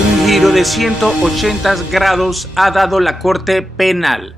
Un giro de 180 grados ha dado la Corte Penal.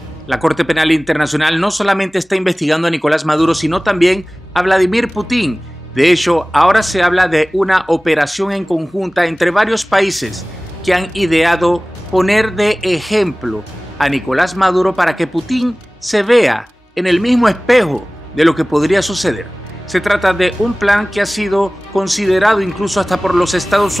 La Corte Penal Internacional no solamente está investigando a Nicolás Maduro, sino también a Vladimir Putin. De hecho, ahora se habla de una operación en conjunta entre varios países que han ideado poner de ejemplo a Nicolás Maduro para que Putin se vea en el mismo espejo de lo que podría suceder. Se trata de un plan que ha sido considerado incluso hasta por los Estados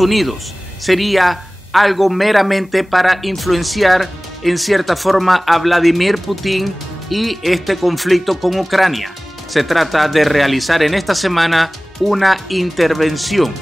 Unidos. Sería algo meramente para influenciar en cierta forma a Vladimir Putin y este conflicto con Ucrania. Se trata de realizar en esta semana una intervención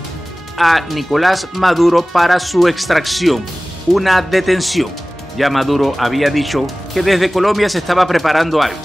a Nicolás Maduro para su extracción, una detención. Ya Maduro había dicho que desde Colombia se estaba preparando algo.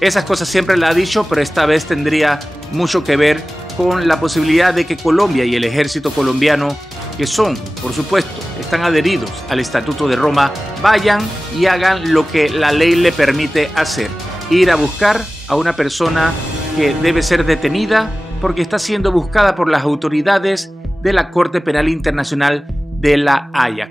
Esas cosas siempre la ha dicho, pero esta vez tendría mucho que ver con la posibilidad de que Colombia y el ejército colombiano, que son, por supuesto, están adheridos al Estatuto de Roma, vayan y hagan lo que la ley le permite hacer. Ir a buscar a una persona que debe ser detenida porque está siendo buscada por las autoridades de la Corte Penal Internacional de la Haya.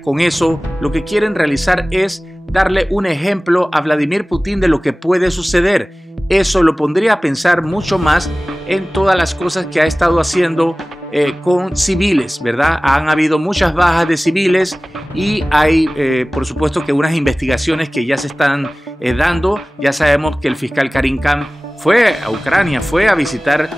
Con eso, lo que quieren realizar es darle un ejemplo a Vladimir Putin de lo que puede suceder. Eso lo pondría a pensar mucho más en todas las cosas que ha estado haciendo eh, con civiles, ¿verdad? Han habido muchas bajas de civiles y hay, eh, por supuesto, que unas investigaciones que ya se están eh, dando. Ya sabemos que el fiscal Karim Khan fue a Ucrania, fue a visitar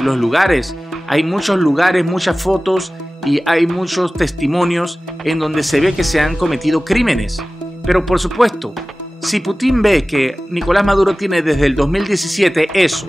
los lugares. Hay muchos lugares, muchas fotos y hay muchos testimonios en donde se ve que se han cometido crímenes. Pero por supuesto, si Putin ve que Nicolás Maduro tiene desde el 2017 eso,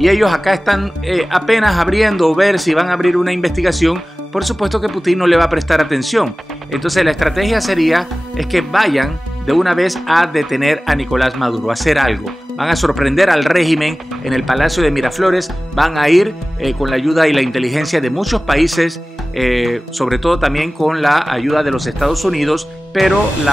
y ellos acá están eh, apenas abriendo o ver si van a abrir una investigación, por supuesto que Putin no le va a prestar atención. Entonces la estrategia sería es que vayan de una vez a detener a Nicolás Maduro, a hacer algo. Van a sorprender al régimen en el Palacio de Miraflores, van a ir eh, con la ayuda y la inteligencia de muchos países eh, sobre todo también con la ayuda de los Estados Unidos, pero la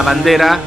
bandera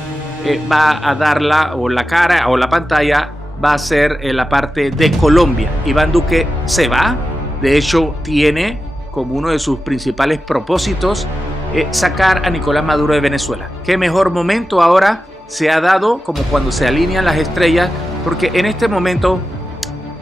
va a darla, o la cara o la pantalla va a ser en la parte de Colombia. Iván Duque se va, de hecho tiene como uno de sus principales propósitos eh, sacar a Nicolás Maduro de Venezuela. ¿Qué mejor momento ahora se ha dado como cuando se alinean las estrellas? Porque en este momento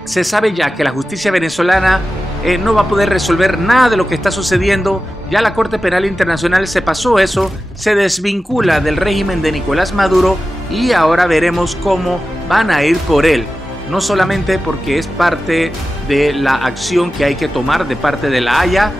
se sabe ya que la justicia venezolana eh, no va a poder resolver nada de lo que está sucediendo. Ya la Corte Penal Internacional se pasó eso, se desvincula del régimen de Nicolás Maduro y ahora veremos cómo van a ir por él. No solamente porque es parte de la acción que hay que tomar de parte de la Haya,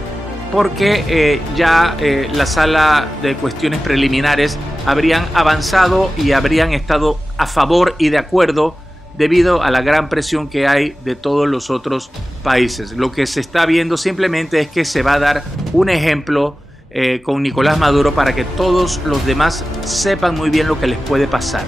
porque eh, ya eh, la sala de cuestiones preliminares habrían avanzado y habrían estado a favor y de acuerdo debido a la gran presión que hay de todos los otros países. Lo que se está viendo simplemente es que se va a dar un ejemplo eh, con Nicolás Maduro para que todos los demás sepan muy bien lo que les puede pasar.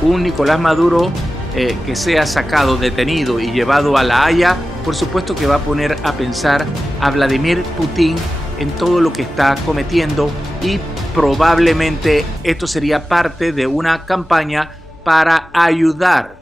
Un Nicolás Maduro eh, que sea sacado, detenido y llevado a la Haya, por supuesto que va a poner a pensar a Vladimir Putin en todo lo que está cometiendo y probablemente esto sería parte de una campaña para ayudar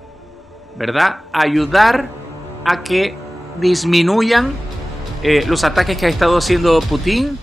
¿verdad? Ayudar a que disminuyan eh, los ataques que ha estado haciendo Putin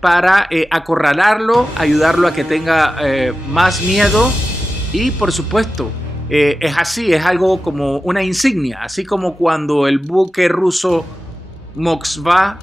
para eh, acorralarlo, ayudarlo a que tenga eh, más miedo y por supuesto es así, es algo como una insignia, así como cuando el buque ruso Moskva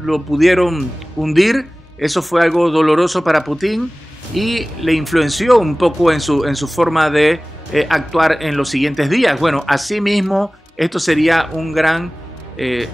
lo pudieron hundir, eso fue algo doloroso para Putin y le influenció un poco en su, en su forma de eh, actuar en los siguientes días. Bueno, asimismo, esto sería un gran eh,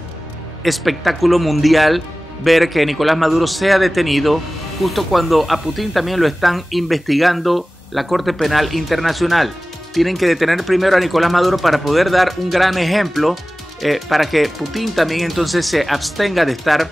espectáculo mundial ver que Nicolás Maduro sea detenido justo cuando a Putin también lo están investigando la Corte Penal Internacional. Tienen que detener primero a Nicolás Maduro para poder dar un gran ejemplo eh, para que Putin también entonces se abstenga de estar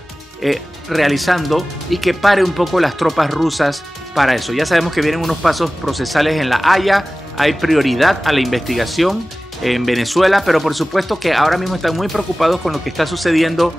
realizando y que pare un poco las tropas rusas para eso. Ya sabemos que vienen unos pasos procesales en la Haya, hay prioridad a la investigación en Venezuela, pero por supuesto que ahora mismo están muy preocupados con lo que está sucediendo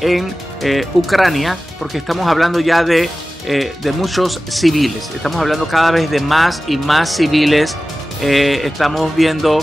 en eh, Ucrania, porque estamos hablando ya de, eh, de, muchos civiles, estamos hablando cada vez de más y más civiles, eh, estamos viendo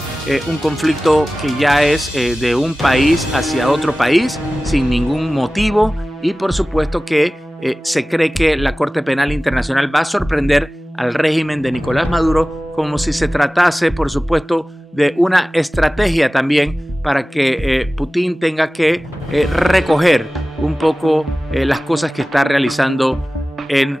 un conflicto que ya es de un país hacia otro país sin ningún motivo. Y por supuesto que se cree que la Corte Penal Internacional va a sorprender al régimen de Nicolás Maduro como si se tratase, por supuesto, de una estrategia también para que eh, Putin tenga que eh, recoger un poco las cosas que está realizando en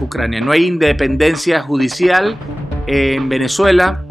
Ucrania. No hay independencia judicial en Venezuela,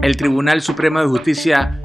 el Tribunal Supremo de Justicia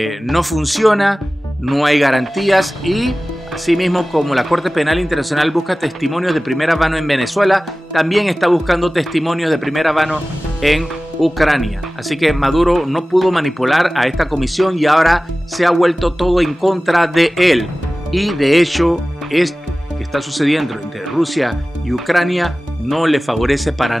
no funciona, no hay garantías y Asimismo, como la Corte Penal Internacional busca testimonios de primera mano en Venezuela, también está buscando testimonios de primera mano en Ucrania. Así que Maduro no pudo manipular a esta comisión y ahora se ha vuelto todo en contra de él. Y de hecho, esto que está sucediendo entre Rusia y Ucrania no le favorece para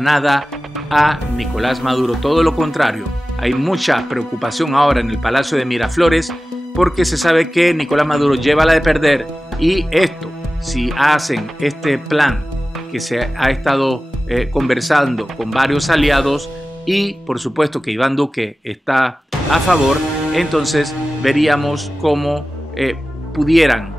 nada a Nicolás Maduro. Todo lo contrario, hay mucha preocupación ahora en el Palacio de Miraflores porque se sabe que Nicolás Maduro lleva la de perder y esto, si hacen este plan que se ha estado eh, conversando con varios aliados y por supuesto que Iván Duque está a favor, entonces veríamos cómo eh, pudieran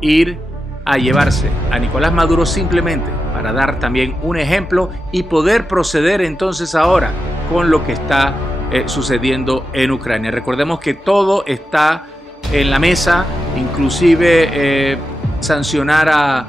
ir a llevarse a Nicolás Maduro simplemente para dar también un ejemplo y poder proceder entonces ahora con lo que está eh, sucediendo en Ucrania. Recordemos que todo está en la mesa, inclusive eh, sancionar a,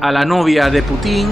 a, la novia de Putin,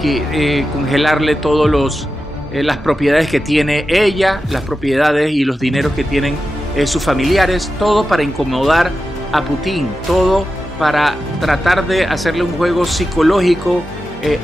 que, eh, congelarle todos los eh, las propiedades que tiene ella, las propiedades y los dineros que tienen sus familiares, todo para incomodar a Putin, todo para tratar de hacerle un juego psicológico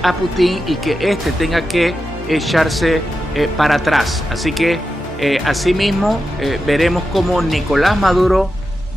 a Putin y que éste tenga que echarse para atrás. Así que asimismo veremos cómo Nicolás Maduro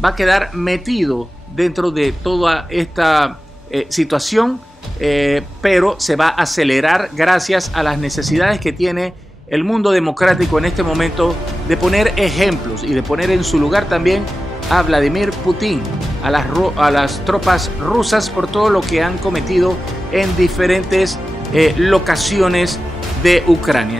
va a quedar metido dentro de toda esta eh, situación, eh, pero se va a acelerar gracias a las necesidades que tiene el mundo democrático en este momento de poner ejemplos y de poner en su lugar también a Vladimir Putin, a las, a las tropas rusas por todo lo que han cometido en diferentes eh, locaciones de Ucrania,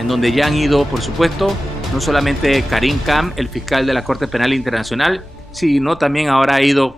en donde ya han ido, por supuesto, no solamente Karim Khan, el fiscal de la Corte Penal Internacional, sino también ahora ha ido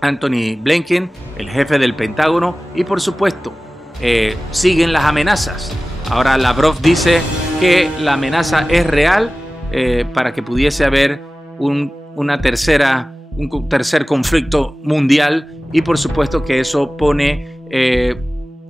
Anthony Blinken, el jefe del Pentágono, y por supuesto, eh, siguen las amenazas. Ahora Lavrov dice que la amenaza es real eh, para que pudiese haber un, una tercera, un tercer conflicto mundial y por supuesto que eso pone eh,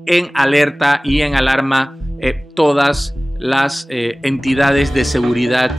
en alerta y en alarma todas las entidades de seguridad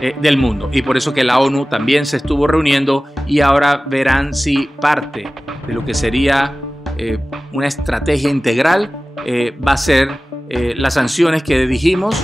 eh, del mundo. Y por eso que la ONU también se estuvo reuniendo y ahora verán si parte de lo que sería eh, una estrategia integral eh, va a ser las sanciones que dijimos,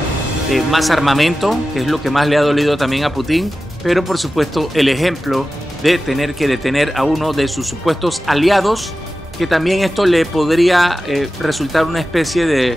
más armamento, que es lo que más le ha dolido también a Putin, pero por supuesto el ejemplo de tener que detener a uno de sus supuestos aliados, que también esto le podría resultar una especie de,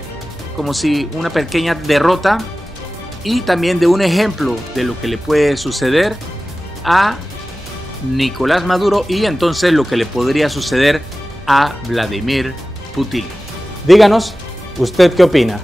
como si una pequeña derrota y también de un ejemplo de lo que le puede suceder a Nicolás Maduro y entonces lo que le podría suceder a Vladimir Putin. Díganos, ¿usted qué opina?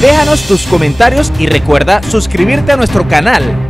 Déjanos tus comentarios y recuerda suscribirte a nuestro canal